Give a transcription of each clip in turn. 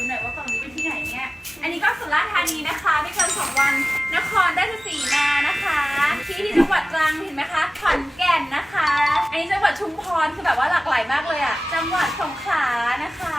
ดูหน่อยว่าฝั่งนี้เป็นที่ไหนเนี่ย อันนี้ก็สุราษฎร์ธานีนะคะ ไม่เกินสองวัน นครราชสีมานะคะ ที่ที่จังหวัดตรังเห็นไหมคะขอนแก่นนะคะ อันนี้จังหวัดชุมพรคือแบบว่าหลากหลายมากเลยอะจังหวัดสงขลานะคะ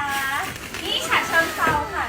นี่ฉะเชิงเทราค่ะ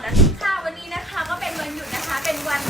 และค่ะวันนี้นะคะก็เป็นวันหยุดนะคะ เป็นวัน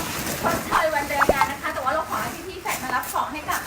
ชดเชยวันเดินงานนะคะ แต่ว่าเราขอให้พี่ๆแฟนมารับของให้กับ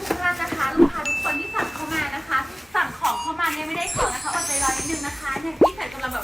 ทุกๆท่านนะคะลูกค้าทุกคนที่สั่งเข้ามานะคะ สั่งของเข้ามาเนี่ยไม่ได้ของนะคะอดใจรอนิดนึงนะคะเนี่ยพี่แฟนกำลังแบบ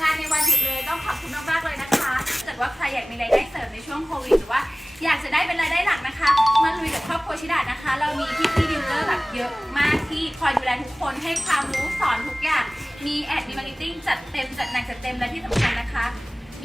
างานในวันหยุดเลยต้องขอบคุณมากๆเลยนะคะถ้าเกิดว่าใครอยากมีรายได้เสริมในช่วงโควิดหรือว่าอยากจะได้เป็นรายได้หลักนะคะ มาลุยกับครอบครัวชิดานะคะ เรามีพี่พี่ดิวเลอร์แบบเยอะมากที่คอยดูแลทุกคนให้ความรู้สอนทุกอย่าง มีแอดมีมาร์เก็ตติ้งจัดเต็มจัดหนักจัดเต็มและที่สำคัญนะคะ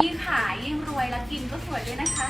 ยิ่งขายยิ่งรวยและกินก็สวยด้วยนะคะ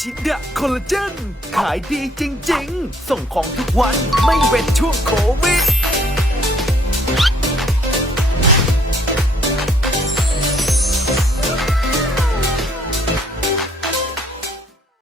ชิดะคอลลาเจนขายดีจริง ๆ ส่งของทุกวันไม่เว้นช่วงโควิด